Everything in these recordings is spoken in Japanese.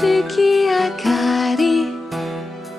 月明かり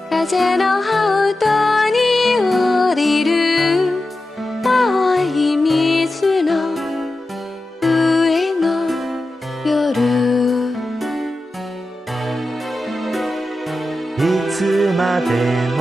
風の羽音に降りる青い水の上の夜。いつまでも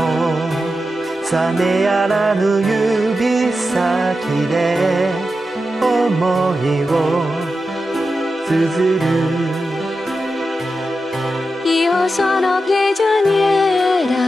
冷めやらぬ指先で思いを綴る。Io sono prigioniera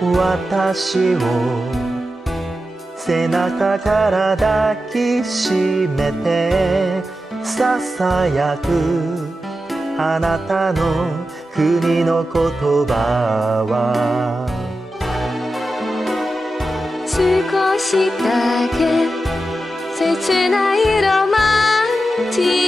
私を背中から抱きしめてささやくあなたの国の言葉は。少しだけ切ないロマンチッ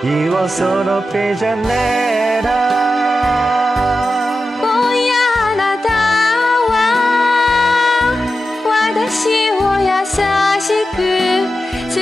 Io sono prigioniera 今夜あなたは私を優しく包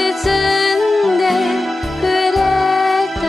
んでくれた。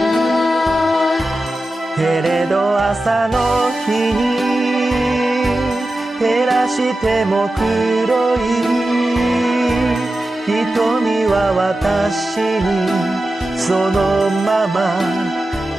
けれど朝の日に照らしても黒い瞳は私にそのまま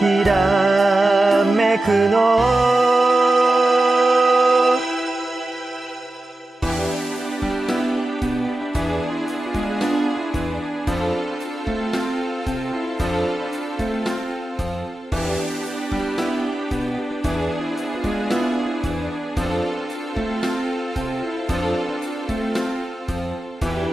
ひらめくの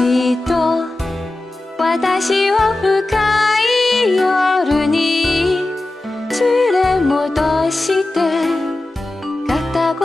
う一度私を深い夜に連れ戻して片言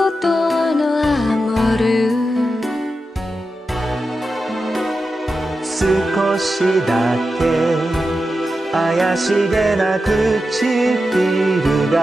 のアモル。少しだけ怪しげな唇が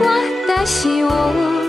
私を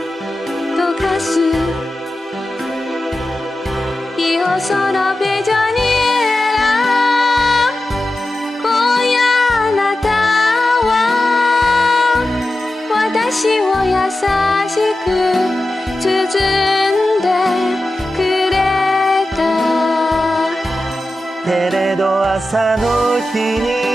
朝の日に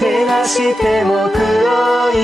照らしても黒い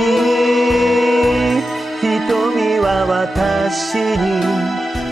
瞳は私に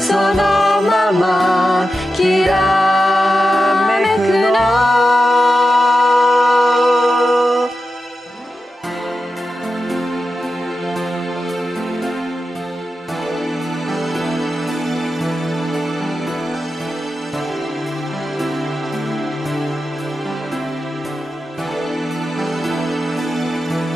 そのまま嫌い